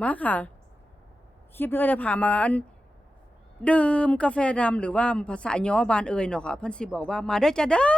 มาค่ะ คลิปนี้ก็จะพามาอันดื่มกาแฟดำหรือว่าภาษาย้อบานเอ่ยเนาะค่ะเพิ่นสิบอกว่ามาเด้อจ้าเด้อ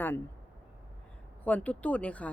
นั่นคนตุ๊ดๆนี่ค่ะ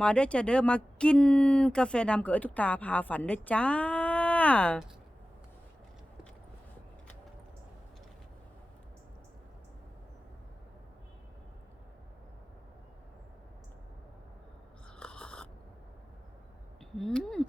มาเด้อจ้าเด้อมากินกาแฟดำกับเอ้ยทุกตาพาฝันเด้อจ้า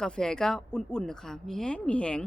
กาแฟก็อุ่นๆนะคะ มีแห้ง มีแห้ง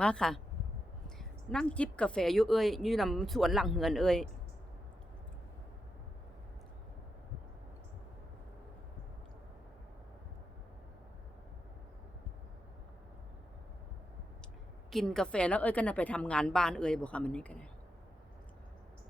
มาค่ะ นั่งจิบกาแฟอยู่เอ้ยอยู่นำสวนหลังเหือนเอ้ยกินกาแฟแล้วเอ้ยก็น่ะไปทำงานบ้านเอ้ยบอกค่ะมันนี่ก็ได้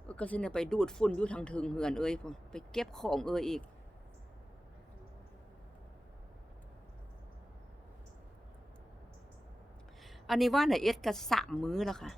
เอ้ยก็สิน่ะไปดูดฝุ่นอยู่ทางถึงเหือนเอ้ยไปเก็บของเอ้ยอีกอันนี้ว่าน่ะเอ็ดก็สามมื้อแล้วค่ะ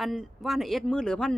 อันว่านเอ็ดมือหรือพัน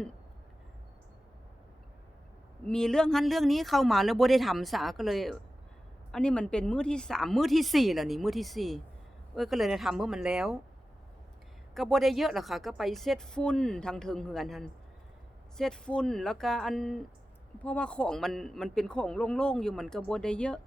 มีเรื่องหันเรื่องนี้เข้ามาแล้วบ่ได้ทำซะก็เลย อันนี้มันเป็นมือที่สามมือที่สี่แล้วนี่มือที่สี่เอ้ยก็เลยได้ทำมื้อมันแล้ว ก็บ่ได้เยอะหรอกค่ะ ก็ไปเซ็ดฝุ่นทางเทิงเหือนหั่นเซ็ดฝุ่นแล้วก็อัน เพราะว่าของมันมันเป็นของโล่งๆอยู่มันก็บ่ได้เยอะ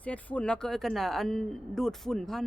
เซ็ดฝุ่นแล้วก็เอ้ยก็น่ะอันดูดฝุ่นพัน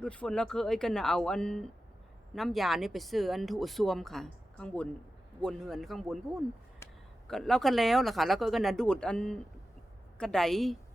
ดูดฝุ่นแล้วก็เอ้ยก็น่ะเอาอัน น้ำยานี่ไปซื้ออันถูซวมค่ะ ข้างบนบนเหือนข้างบนพูนก็เราก็แล้วล่ะค่ะ แล้วก็เอ้ยก็น่ะดูดอันกระได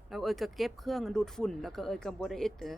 แล้วเอ้ยก็เก็บเครื่องดูดฝุ่นแล้วก็เอ้ยก็บ่ได้เอ็ดเด้อ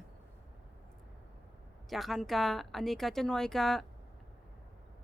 จากคันกะอันนี้ก็จะน้อยก็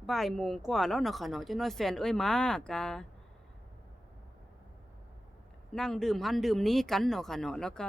บ่ายโมงกว่าแล้วเนาะค่ะเนาะจะน้อยแฟนเอ้ยมากะนั่งดื่มหันดื่มนี้กันเนาะค่ะเนาะแล้วก็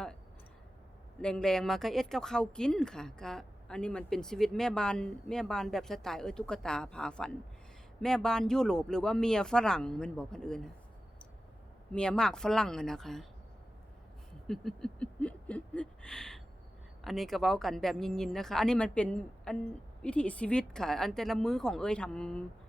แรงๆมาก็เอ็ดกับข้าวกินค่ะ ก็ อันนี้มันเป็นชีวิตแม่บ้านแม่บ้านแบบสไตล์เอ้ยตุ๊กตาผาฝัน แม่บ้านยุโรปหรือว่าเมียฝรั่งมันบอกพันอื่นนะเมียมากฝรั่งอะนะคะ อันนี้ก็เว้ากันแบบยินๆนะคะ อันนี้มันเป็นอันวิถีชีวิตค่ะ อันแต่ละมื้อของเอ้ยท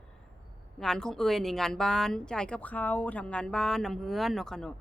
ำงานของเอ้ยนี่งานบ้านจ่ายกับข้าวทำงานบ้านนำเฮือนเนาะค่ะเนาะ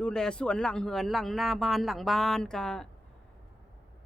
ดูแลสวนหลังเฮือนหลังหน้าบ้านหลังบ้านก็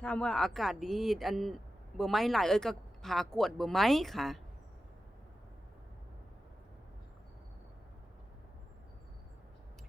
ถ้าว่าอากาศดีอันเบอร์ไม้หลายเอ้ยก็พากวดเบอร์ไม้ค่ะ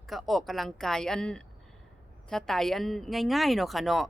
ก็ออกกำลังกายอันสไตาอันง่ายๆเนาะค่ะเนาะ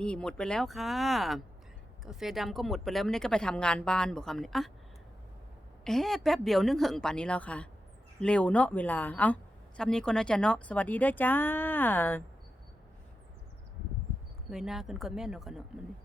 นี่หมดไปแล้วค่ะ กาแฟดำก็หมดไปแล้วไม่ได้ก็ไปทำงานบ้านบอกคำนี้อะเอ๊ะแป๊บเดียวนึงเหิงป่านนี้แล้วค่ะ เร็วเนาะเวลา เอ้าชับนี้ก็น่าจะเนาะสวัสดีเด้อจ้าเงยหน้าขึ้นก่อนแม่เนาะกันเนาะมันนี่